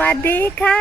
สวัสดีค่ะ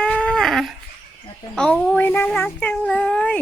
โอ้ยน่ารักจังเลย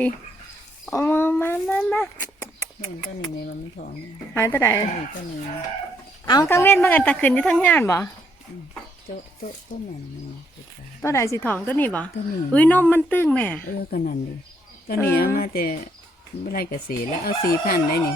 โอ้มามามาเห็นต้นนี้เนี่ยมันท้องหายตัวใดต้นนี้ต้นนี้เอากังเว้นมากันตะคืนที่ทั้งงานบ่โจ๊ะโจ๊ะต้นนั้นนี่ติดตาตัวใดสีทองตัวนี้บ่ต้นนี้อุ้ยนมมันตึงแม่เออกันนั่นดิต้นนี้เอามาแต่ไม่ไรกระสีแล้วเอาสีพันได้นี่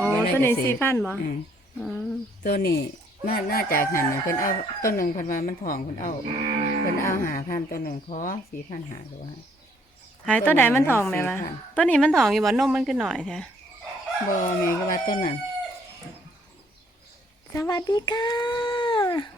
อ๋อบ่ไร่ตัวนี้เกษสีตรพันบ่อืมอ๋อตัวนี้ มาน่าจากหันน่ะเพิ่นเอาต้นหนึ่งเพิ่นว่ามันทองเพิ่นเอาเพิ่นเอาหาพันต้นหนึ่งขอสีพันหาตัวฮะหายตัวใดมันทองแม่สีวะพัน ตัวนี้มันทองอยู่บ่นมมันขึ้นหน่อยแท้บ่แม่ก็ว่าต้นนั้นสวัสดีค่ะ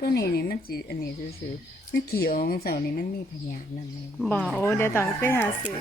ตัวนี้นี่มันสีอันนี้ซื่อๆมันขี่ออกของเสานี่มันมีพยานนั่นเลยบ่โอ้เดี๋ยวต้องไปหาซื้อ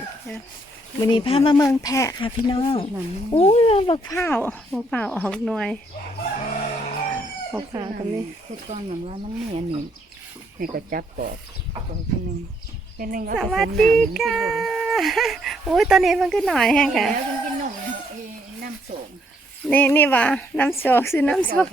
วันนี้พามาเมืองแพะค่ะพี่น้อง มันอุ้ยบักเผาวบักเผาวออกหน่วย บักเผาก็มีทุกก้อนมันว่ามันมีอันนี้นี่ก็จับกอบกอบตัวหนึงเป็นหนึ่งสวัสดีน้ำมันกินค่ะอุ้ยตอนนี้มันก็หน่อยแห้งแล้ค่ะวมันกินนมน้ำโสมนี่นี่วะน้ำโศกซื้อน้ำโศก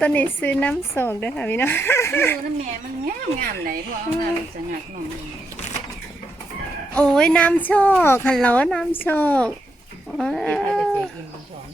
ตอนนี้ซื้อน้ำโศกด้วยค่ะพี่น้องดูน้ำแม่มันงามงามไหนพวกเอามาสงักนมนี่โอ้ยน้ำโชคฮัลโหลน้ำโชคเอกินไปกระเจกินบนท้อง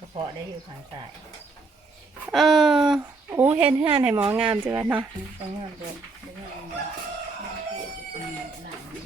กระเพาะได้อยู่ข้างใต้ เออโอ้เห็นเฮือนให้หมองามจังวะเนาะต้องงามตัวต้องงาม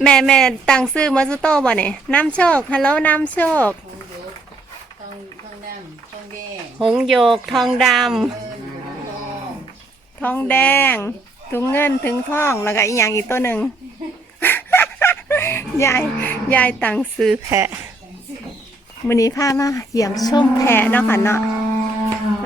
แม่แม่ตั้งซื้อมาสโตบ่เนี่ยน้ำโชค ฮัลโหลน้ำโชค ทองยุกทองทองดำทองแดงหงโยก ทองดเงินทองำ ทองแดง ถุงเงินถึงทอง แล้วก็อีกอย่างอีกตัวหนึ่ง ยาย ยายตังซื้อแพะวันนี้พามาเยี่ยมชมแพะเนาะค่ะเนาะ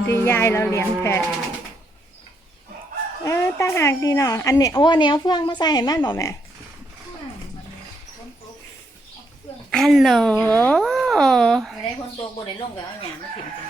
พอดียายเราเลี้ยงแพะเออตาหากดีเนาะอันนี้โอ้อันนี้เอาเฟืองมาใส่ให้มันบอกแม่ฮัลโหลไม่ได้คนโตบ่ได้ลงกับเอาหยามาถิ่มกัน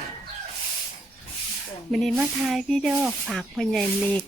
วันนี้มาถ่ายวิดีโอฝากพ่อใหญ่นิก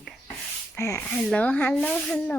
แพะฮัลโหลฮัลโหลฮัลโหล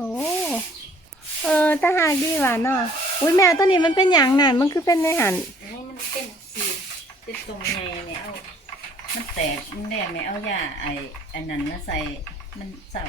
เออตาหากดีหว่าเนาะอุ้ยแม่ตัวนี้มันเป็นอย่างนั้นมันคือเป็นในหันนี่มันเป็นสีเป็นตรงไงเนี่ยเอา มันแตกมันแดงเนี่ยเอายาไอ้อันนั้นมาใส่มันเศร้า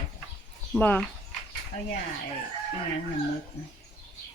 บ่เอายาไอ้อีหยังน้ำมึกนะ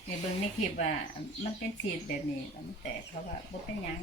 ในเบิ่งในคลิปว่ามันเป็นสีดแบบนี้แล้วมันแตกเขาว่าบ่เป็นหยัง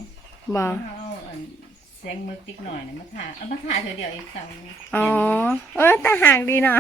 บ่เอาอันแสงมึกติ๊กหน่อยเนี่ยมาทาเอามาทาเธอเดียวเองเศร้านี่อ๋อ เออตาหากดีเนาะ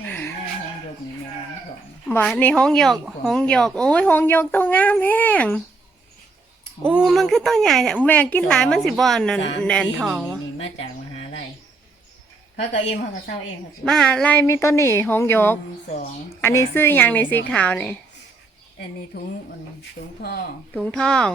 นี่แม่หงยกนี่แม่ร้านของ บ่ นี่หงหยกหงหยกโอ้ยหงหยกตัวงามแห้ง โอ้มันคือตัวใหญ่แต่แม่กินหลายมันสิบ่อนนั่นสามแนนทองสี่วะนี่มาจากมหาลัยเขาก็เอ็มเขาก็เศร้าเองเขามหาลัยมีตัวนี้หงหยก หนึ่งสองอันนี้ซื้ออย่างในสีขาวนี่อันนี้ถุงอันถุงท่อถุงทอง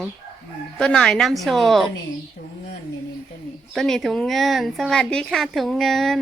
อืมตัวหน่อยน้ำโชคตัวนี้ถุงเงินนี่นี่ตัวนี้ตัวนี้ถุงเงิน สวัสดีค่ะถุงเงิน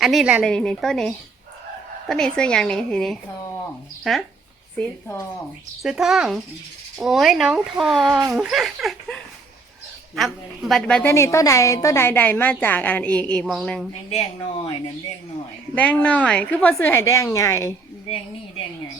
อันนี้อะไรนี่นี่ตัวนี้ตัวนี้ซื้ออย่างนี้ทีนี้ทอง ฮะ สีสีทองซื้อทอง โอ้ยน้องทองอะบัตรบัตรนี้ตัวใดตัวใดใดมาจากอันอีกอีกหมองหนึ่งแดงแดงหน่อยนั่นแดงหน่อยแดงหน่อย คือพอซื้อให้แดงใหญ่ แดงนี่แดงใหญ่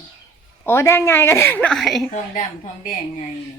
โอ้แดงใหญ่ก็แดงหน่อย ทองดำทองแดงใหญ่นี่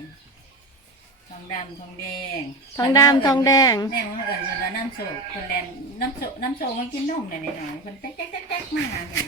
ทองดำทองแดงทองดำทองแดงแม่มันเอิญเวลาน้ำโศกคนแลนน้ำโศกน้ำโศกมันกินนมหน่อยหน่อยคนแจ๊กแจ๊กแจ๊กแจ๊กมาหาเนี่ย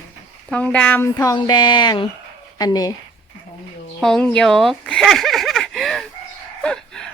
ทองดำทองแดง อันนี้ของอยู่หงโยก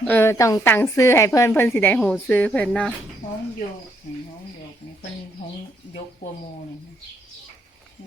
เออต้องตังซื้อให้เพิ่นเพิ่นสิได้หูซื้อเพิ่นเนาะห้องโยกนี่ห้องโยกนี่คนห้องยกปัวโมนี่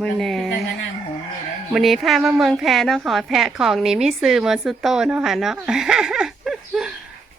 มื้อแน่ได้ก็นั่งหงเลยนะวันนี้พามาเมืองแพเนาะขอแพะของนี่มีซื้อเมอร์สุโตเนาะค่ะเนาะ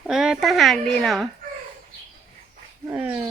เออตาหากดีเนาะเออ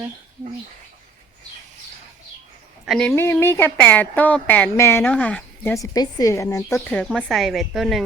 อันนี้มีมีแค่แปดโต้แปดแม่เนาะค่ะ เดี๋ยวสิไปซื้ออันนั้นต้นเถิกมาใส่ไว้ตัวหนึ่ง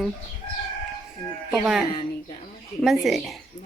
เพราะว่า มันสิ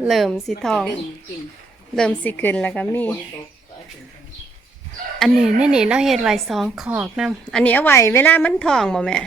เริ่มสิทองมันจะดึกินเริ่มสิขึ้นแล้วก็มี อันนี้นี่นี่เราเฮ็ดไว้สองขอกนํอันนี้เอาไว้เวลามันทองบ่แม่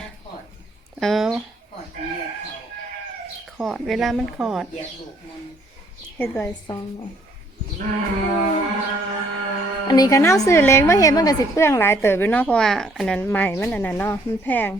เออขอดเวลามันขอดเหยียบลูกมันเฮ็ดไว้สอง อันนี้ก็น่าซื้อเล็กมาเฮ็ดมันก็สิเปลืองหลายเติบอยู่เนาะเพราะว่าอันนั้นใหม่มันอันนั้นเนาะมันแพง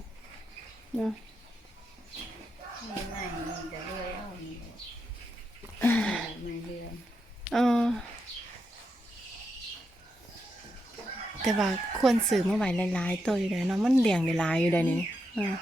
เนาะออแต่ว่าควรซื้อมาไหวหลายๆตัวอยู่เลยเนาะมันเลี้ยงได้หลายอยู่เลยนี่เออ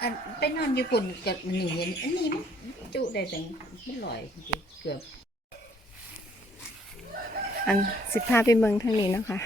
อันไปนอนญี่ปุ่นกับหนูเห็นอันนี้มันจุได้ถึงไม่ลอยเกือบ อันสิบพาไปเมืองทางนี้เนาะค่ะ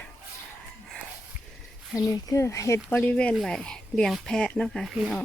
อันนี้คือเฮ็ดบริเวณไว้เลี้ยงแพะเนาะค่ะพี่น้อง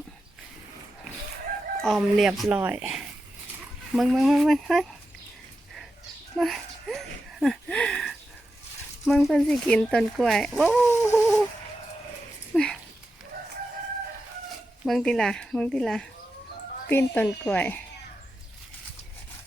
ออมเรียบร้อยเมืองเมืองเมืองเมืองเมาเมืองเพิ่นสิกินต้นกล้วยว้าวเมืองติละเมืองติละปีนต้นกล้วย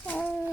อ้าว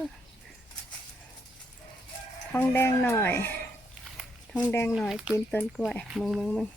ท้ องแดงหน่อยท้องแดงหน่อยปีนต้นกล้วย มึงมึงมึง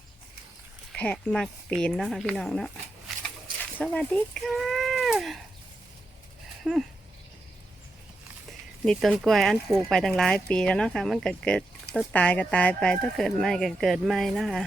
แพะมักปีนเนาะค่ะพี่น้องเนาะ สวัสดีค่ะ นี่ต้นกล้วยอันปลูกไปตั้งหลายปีแล้วเนาะค่ะ มันเก็เกิดต้นตายก็ตายไปต้นเกิดใหม่ก็เกิดใหม่นะคะ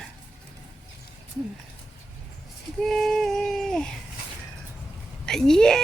เย้เย้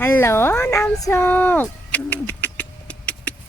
ฮัลโหลน้ำโชค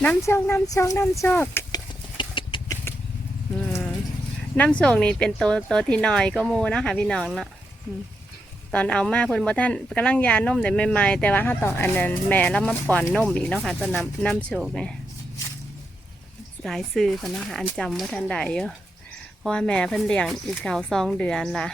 น้ำโชคน้ำโชคน้ำโชคอืมน้ำโชคนี่เป็นตัวตัวที่น้อยก็มูเนาะค่ะพี่น้องเนาะตอนเอามาเพิ่นบ่ท่านกำลังยานมแต่ใหม่ๆแต่ว่าถ้าต้องอันนั้นแม่แล้วมาป้อนนมอีกเนาะค่ะตัวน้ำน้ำโชคเนี่ยหลายซื้อกันเนาะค่ะอันจำว่าทันใดเยอะเพราะว่าแม่เพิ่นเลี้ยงอีกเก่าสองเดือนละ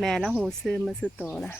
แม่แล้วหูซื้อมาซื้อโตละ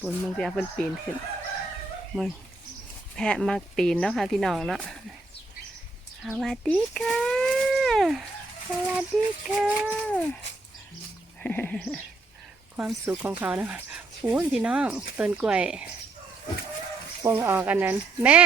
ปุ่นมึงเปียเพิ่นปีนขึ้น มึงแพะมักปีนเนาะค่ะพี่น้องเนาะสวัสดีค่ะสวัสดีค่ะ ความสุขของเขานะคะอู้พี่น้องต้นกล้วยโป่งออกอันนั้น แม่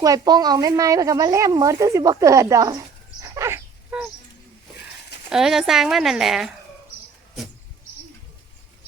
กล้วยโป่งออกไม่ไหมๆมันก็มาแลมเมิดก็สิบ่เกิดดอก เออจะสร้างมันนั่นแหละ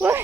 เว้ย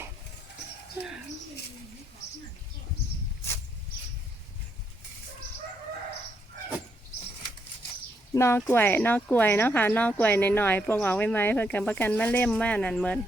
นอกล้วยนอกล้วยเนาะค่ะนอกล้วยหน่อยๆปลงออกไว้ไหมเพื่อกันประกันมาเล่มมานั่นเหมือน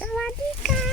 สวัสดีค่ะ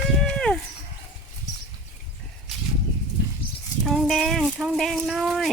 ทองแดงทองแดงน้อย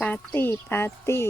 ปาร์ตี้ปาร์ตี้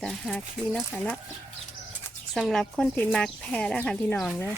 จะหักดีเนาะค่ะเนาะสำหรับคนที่มักแพ้แล้วค่ะพี่น้องเนาะ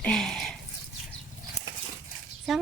ส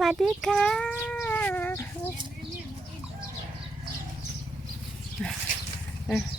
วัสดีค่ะ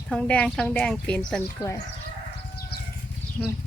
ทองแดงทองแดงปีนต้นกล้วย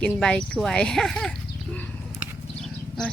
กินใบกล้วย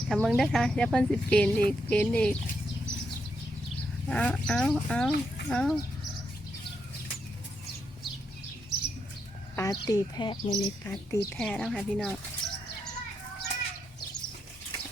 ทำมึงได้ค่ะอย่าเพิ่นสิปีนอีกปีนอีก เอาเอาเอาเอาปาร์ตี้แพะมินิปาร์ตี้แพะแล้วค่ะพี่น้อง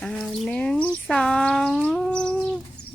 หนึ่งสอง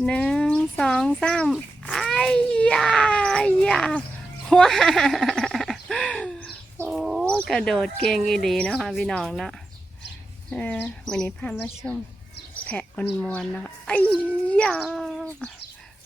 หนึ่งสองสามไอ้ยายาว้าโอ้กระโดดเก่งอีดีนะคะพี่น้องเนาะวันนี้พามาชมแพะอนมวนเนาะไอ้ยา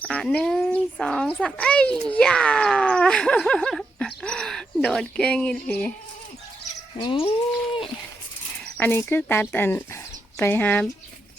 อะหนึ่งสองสามไอ้ยาโดดเก่งอีดีนี่อันนี้คือตัดอัน ไปหา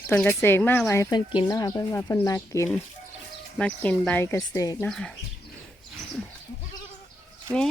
ต้นกระเสกมาไว้ให้เพิ่อนกินเนาะค่ะเพิ่อนว่าเพิ่อนมากิน มากินใบกระเสกเนาะค่ะแม่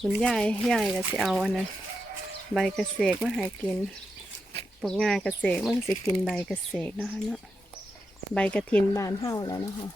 คุณยายยายก็สิเอาอันนั้นใบกระเสกมาห้กินพวกงานกระเสกมันสิกินใบกระเสกเนาะคะเนาะใบกระถินบานเท่าแล้วเนาะค่ะ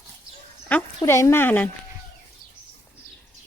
เอ้าผู้ใดมานั่น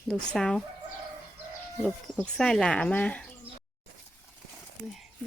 ลูกสาวลูกลูกชายหลามา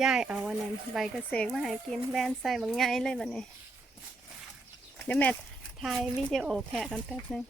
ย่ายเอาวันนั้น ใบกระเสกมาหากินแบนใส่บางไงเลยวันนี้ เดี๋ยวแม่ถ่ายวิดีโอแพะกันแป๊บนึง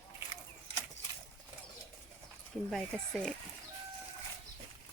กินใบกระเสก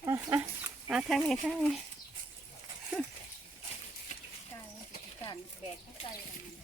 อะอะอะทางนี้ทางนี้การแบกเข้าใจอันนี้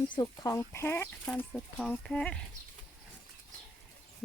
ความสุขของแพะ ความสุขของแพะ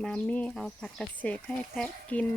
มามี่เอาผักกระเสกให้แพะกิน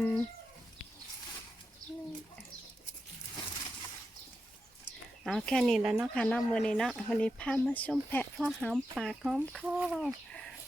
เอาแค่นี้แล้วเนาะค่ะน้องมือนี้เนาะวันนี้พามาชมแพะพ่อหอมปากหอมคอ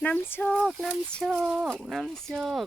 น้ำโชค น้ำโชค น้ำโชค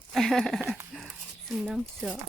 น้ำโชค